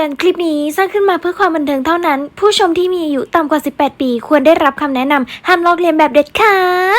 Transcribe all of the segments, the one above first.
อน คลิปนี้สร้างขึ้นมาเพื่อความบันเทิงเท่านั้น ผู้ชมที่มีอายุต่ำกว่า 18 ปี ควรได้รับคำแนะนำห้ามลอกเลียนแบบเด็ดขา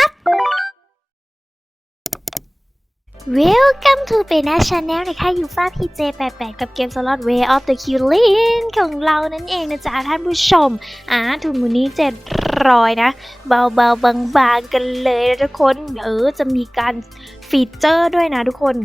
ด Welcome to b e n a Channel นะคะยูฟ่า PJ88 กับเกม Slot Way of the Killing ของเรานั่นเองนะจ๊ะท่านผู้ชม อ่าทุนมูนี้700นะ เบาๆบางๆกันเลยนะทุกคน เออ จะมีการฟีเจอร์ด้วยนะทุกคน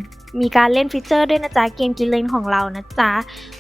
มีการเล่นฟีเจอร์ด้วยนะจ๊ะเกมกินเลนของเรานะจ๊ะ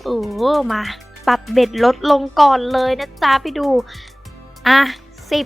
เออมาปรับเบ็ดลดลงก่อนเลยนะจ๊ะไปดู อะ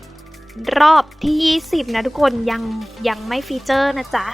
10รอบที่ 20 นะทุกคนยังยังไม่ฟีเจอร์นะจ๊ะ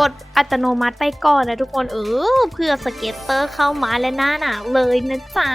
กดอัตโนมัติไปก่อนนะทุกคนเออเพื่อสเก็ตเตอร์เข้ามาและหน้าหนาวเลยนะจ๊ะ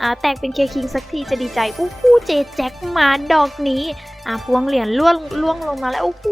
อ่าแตกเป็นเคคิงสักทีจะดีใจอู้หูเจแจ็คมาดอกนี้อะพวงเหรียญล่วงล่วงลงมาแล้วโอ้โห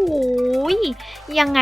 ยังไง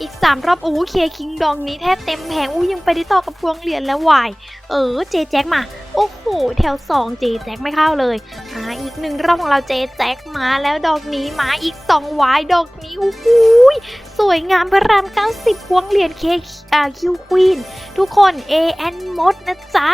อีก 3 รอบโอ้เคคิงดองนี้แทบเต็มแผงอู้ยังไปได้ต่อกับพวงเหรียญแล้ววายเออเจแจ็คมา โอ้โหแถว2เจแจ็คไม่เข้าเลยอ่าอีกหนึ่งรอบของเราเจแจ็คมาแล้วดอกนี้มาอีก2วายดอกนี้โอ้โหยสวยงามพระราม90 พวงเหรียญเคอ่าคิวควีนทุกคน A N มดนะจ๊ะ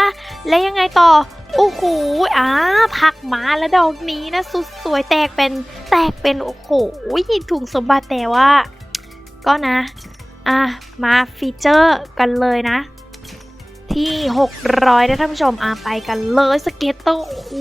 และยังไงต่อโอ้โหอ่าผักมาแล้วดอกนี้นะสุดสวยแตกเป็นแตกเป็นโอ้โหถุงสมบัติแต่ว่า ก็นะ อะ มาฟีเจอร์กันเลยนะ ที่ 600นะท่านผู้ชมอะไปกันเลยสเก็ตเตอร์โอ้โห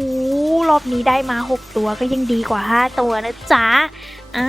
รอบนี้ได้มา 6 ตัวก็ยังดีกว่า 5 ตัวนะจ๊ะอ่า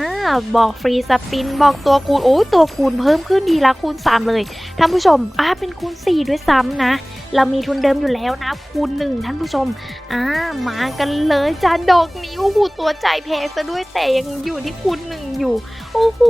บอกฟรีสปินบอกตัวคูณโอ้ยตัวคูณเพิ่มขึ้นดีละคูณ 3 เลยท่านผู้ชมอ่าเป็นคูณ 4 ด้วยซ้ำนะ เรามีทุนเดิมอยู่แล้วนะ คูณ 1 ท่านผู้ชมอ่ามากันเลยจ้าดอกนี้โอ้โหตัวใจแพงซะด้วยแต่ยังอยู่ที่คูณ 1 อยู่ โอ้โห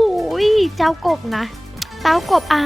เจ้ากบนะ เต้ากบอ่า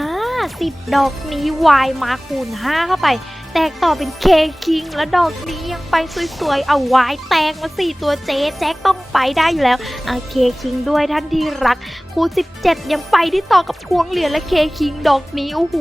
สิบดอกนี้วายมาคูณ5เข้าไป แตกต่อเป็นเคคิง แล้วดอกนี้ยังไปสวยๆ เอาวายแตกมาสี่ตัวเจ๊แจ็คต้องไปได้อยู่แล้วอ่าเคคิงด้วยท่านที่รักคูณ17 ยังไปที่ต่อกับพวงเหรียญและเคคิงดอกนี้โอ้โห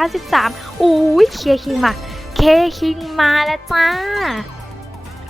353อุ้ยเคคิงมาเคคิงมาแล้วจ้า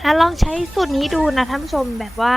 อะลองใช้สูตรนี้ดูนะท่านผู้ชมแบบว่า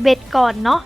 เบ็ดก่อนเนาะ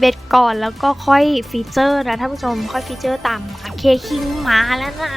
เบ็ดก่อนแล้วก็ค่อยฟีเจอร์นะท่านผู้ชมค่อยฟีเจอร์ตามมาเคคิงมาแล้วนะ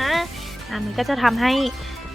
อะมันก็จะทำให้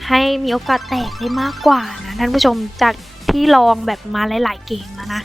ให้มีโอกาสแตกได้มากกว่านะท่านผู้ชมจากที่ลองแบบมาหลายๆเกมแล้วนะ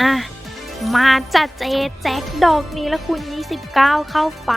อะมาจัดเจแจ็คดอกนี้แล้วคุณ 29 เข้าไป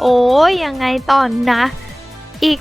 โอ้ยยังไงตอนนะ อีก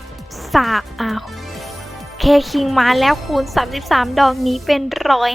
สาอะเคคิงมาแล้วคูณ 33 ดอกนี้เป็น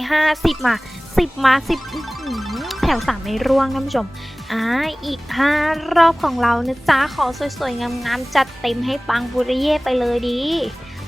150 มา 10 มา 10 แถว3ไม่ร่วงท่านผู้ชมอ่าอีก 5 รอบของเรานะจ๊ะขอสวยๆ งามๆ จัดเต็มให้ปังบุริเย่ไปเลยดี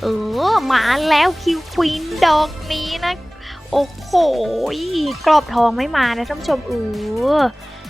เออ มาแล้วคิวควีนดอกนี้นะ โอ้โหกรอบทองไม่มานะท่านผู้ชมเออ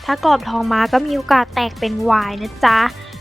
ถ้ากรอบทองมาก็มีโอกาสแตกเป็นวายนะจ๊ะอ่า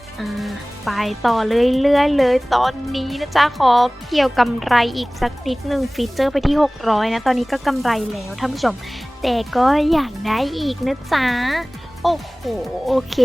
ไปต่อเรื่อยๆเลยตอนนี้นะจ๊ะขอเกี่ยวกำไรอีกสักนิดหนึ่งฟีเจอร์ไปที่ 600 นะ ตอนนี้ก็กำไรแล้วท่านผู้ชม แต่ก็อยากได้อีกนะจ๊ะ โอ้โห โอเค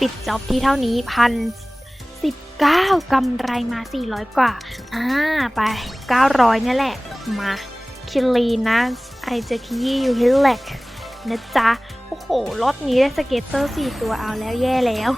ปิดจ็อบที่เท่านี้พันสิบเก้ากำไรมา 400 กว่า อ่า ไป 900นี่แหละ มาคิลีนะไอเจคียูฮิลเล็กนะจ๊ะโอ้โรอบนี้ได้สเก็ตเตอร์ 4 ตัวเอาแล้วแย่แล้ว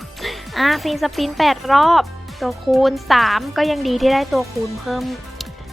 อ่าฟีนสปิน 8 รอบ ตัวคูณ 3 ก็ยังดีที่ได้ตัวคูณเพิ่ม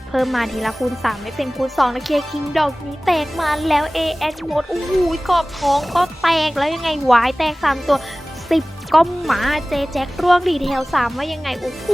เพิ่มมาทีละคูณ 3 ไม่เป็นคูณ2นะเคคิงดอกนี้แตกมาแล้ว AN หมดโอ้โหกรอบท้องก็แตกแล้วยังไงวายแตก 3 ตัว 10 ก็หมาเจแจ็คร่วงดีเทล 3 ว่ายังไงโอ้โห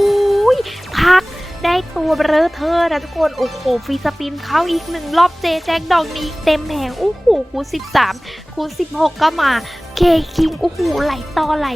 พัก ได้ตัวเบลอเธอนะทุกคน โอ้โหฟรีสปินเข้าอีกหนึ่งรอบเจแจ็คดอกนี้เต็มแผงโอ้โหคูณ13คูณ16 ก็มา เคคิงโอ้โหไหลต่อไหล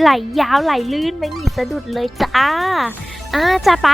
ไหลยาวไหลลื่นไม่มีสะดุดเลยจ้าอ่าจะไป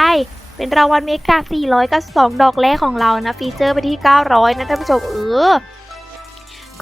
เป็นรางวัลเมกา400ก็2ดอกแรกของเรานะฟีเจอร์ไปที่ 900 นะท่านผู้ชมเออ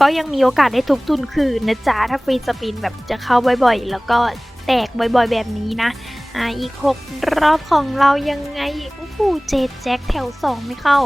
ก็ยังมีโอกาสได้ทุกทุนคืนนะจ๊ะถ้าฟรีสปินแบบจะเข้าบ่อยๆ แล้วก็แตกบ่อยๆ แบบนี้นะ อ่าอีก 6 รอบของเรายังไงอีกโอ้โหเจแจ็คแถว 2 ไม่เข้า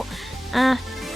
อะ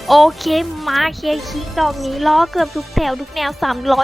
โอเค มาเคคิงดอกนี้ล้อเกือบทุกแถว ทุกแนว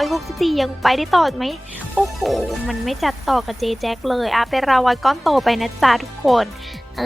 364 ยังไปได้ต่อไหม โอ้โห มันไม่จัดต่อกับเจแจ็คเลยอะเป็นราวัลก้อนโตไปนะจ๊ะทุกคน เอ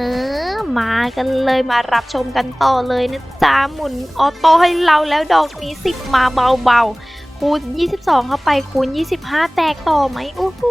อ มากันเลยมารับชมกันต่อเลยนะจ๊ะ หมุนออโต้ให้เราแล้วดอกนี้ 10 มาเบาๆคูณ 22 เข้าไปคูณ 25 แตกต่อไหมโอ้โห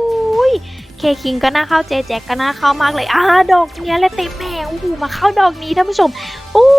เคคิงก็น่าเข้าเจแจ็คก็น่าเข้ามากเลยอ่าดอกเนี้ยเลยเต็มแผงโอ้โหมาเข้าดอกนี้ท่านผู้ชมโอ้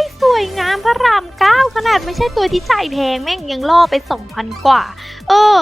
ยสวยงามพระรามเก้าขนาดไม่ใช่ตัวที่จ่ายแพงแม่งยังล่อไป2,000กว่า เออ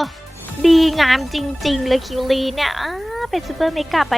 ดีงามจริง ๆ เลยคิวลีเนี่ยอ่าเป็นซูเปอร์เมกาไป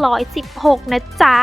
2,916 นะจ๊ะ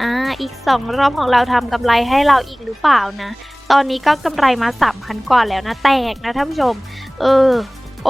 อ่าอีก 2 รอบของเราทำกำไรให้เราอีกหรือเปล่านะ ตอนนี้ก็กำไรมา 3,000 กว่าแล้วนะแตกนะท่านผู้ชม เออ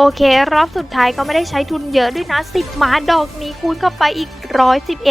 โอเค รอบสุดท้ายก็ไม่ได้ใช้ทุนเยอะด้วยนะ 10มาดอกนี้คูณเข้าไปอีก 111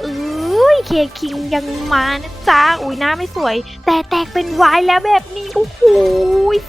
เอ้ยเคคิงยังมานะจ๊ะอุ้ยหน้าไม่สวย แต่แตกเป็นวายแล้วแบบนี้โอ้โห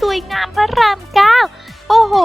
สวยงามพระรามเก้าโอ้โห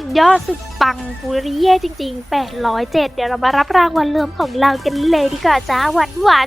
สุดยอดสุดปังฟูริเย่จริง ๆ 807 เดี๋ยวเรามารับรางวัลเริ่มของเรากันเลยดีกว่าจ้าหวานหวาน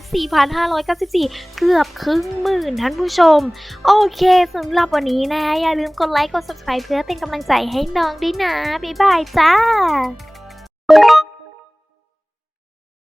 4,594 เกือบครึ่งหมื่นท่านผู้ชม โอเคสำหรับวันนี้นะ อย่าลืมกดไลค์กด subscribe เพื่อเป็นกำลังใจให้น้องด้วยนะ บ๊ายบายจ้า